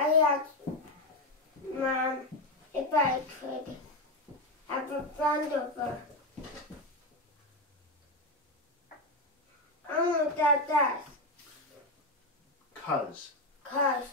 I asked Mom if I could have a friend over. I don't know that. Cuz. Cause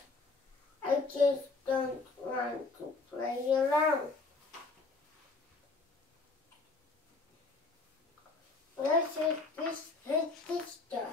I just don't want to play alone. This is this his sister.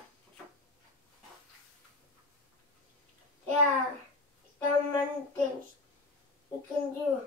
There are so many things we can do.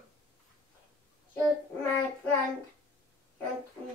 Just my friend me.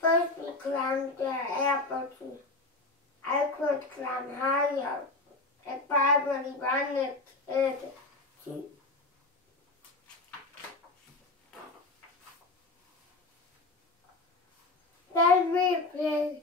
First we climbed the apple tree. I could climb higher if I really wanted it. Then we played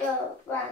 Fun.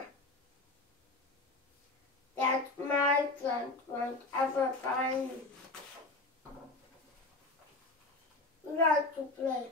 That my friend won't ever find me. We like to play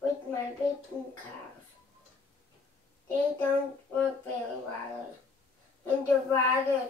with my baking cows. They don't work very well in the water.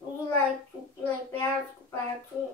We like to play basketball too.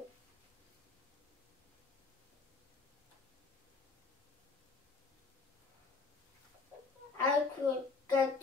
I could get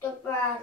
the ball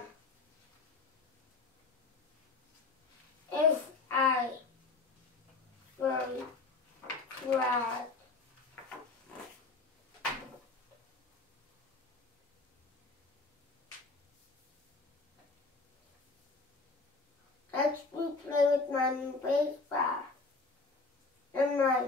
if I really tried. Let's we play with my new baseball. And my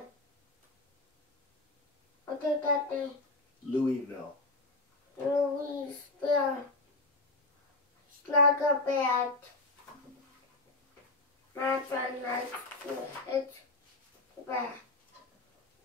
what did that name? Louisville. Louisville Slugger Bat. My friend likes to hit the bat,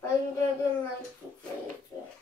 but he doesn't like to chase it.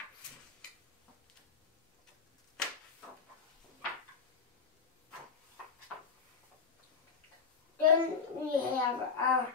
Then we have a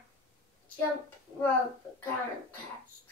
jump rope contest.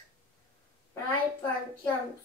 My friend jumps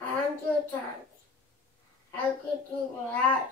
a hundred times. I could do that,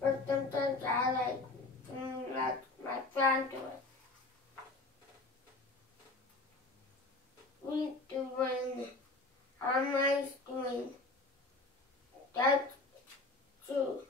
but sometimes I like to let my friend do it. We doing on my screen. That's true.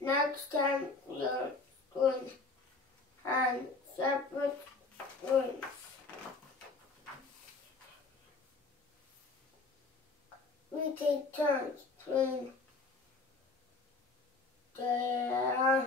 Next time we're doing on separate screens. We take turns playing the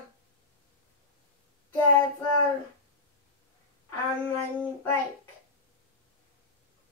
devil on my bike.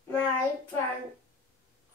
My friend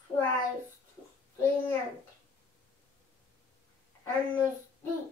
tries to stand on the seat.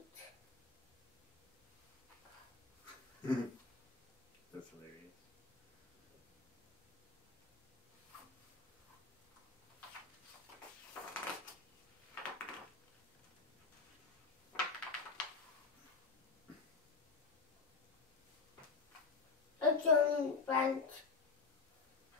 That's hilarious. Went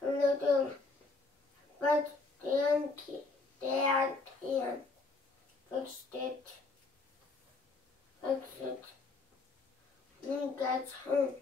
a little, but Dan, ca- Dad can fix it. Fix it when gets home.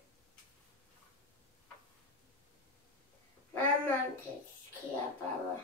My mom takes care of our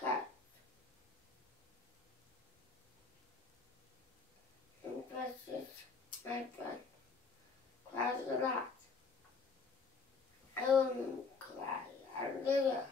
cat. And dresses my friend cries a lot. I only cry a little.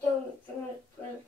Don't with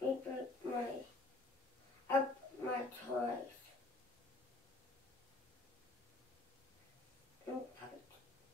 with my up my toys.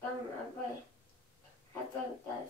on my way. I think that's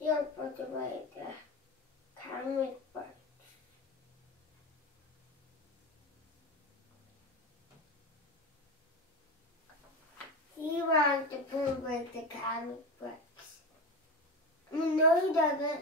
you'll put away the comic book. He wants to put away the comic books. No, he doesn't.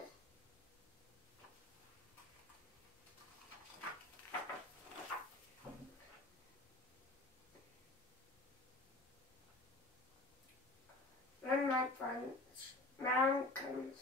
When my friend's mom comes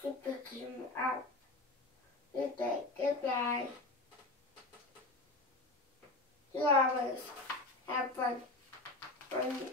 to pick him up, you say goodbye. You always have fun when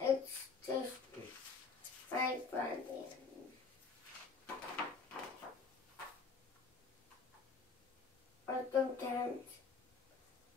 it's just my friend and me. But sometimes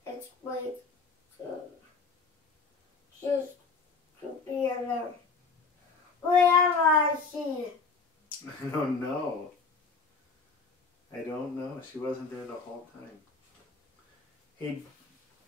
it's way to just to be alone. Where was she? I don't know. I don't know. She wasn't there the whole time. Hey,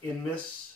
in Miss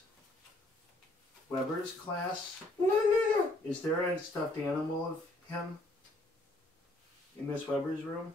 Weber's class, No, no, no. is there a stuffed animal of him in Miss Weber's room?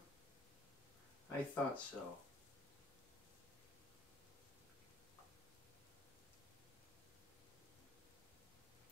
I thought so.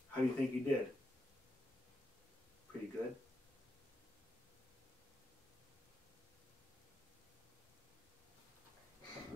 How do you think he did? Pretty good.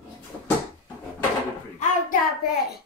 He did pretty good. Out of bed.